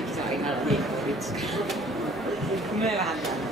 Kaikki saa ihan liikkuu vitsi. Menee vähän tänne.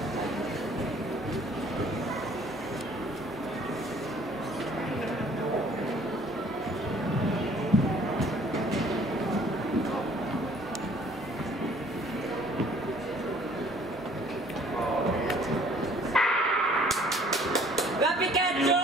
Pikachu!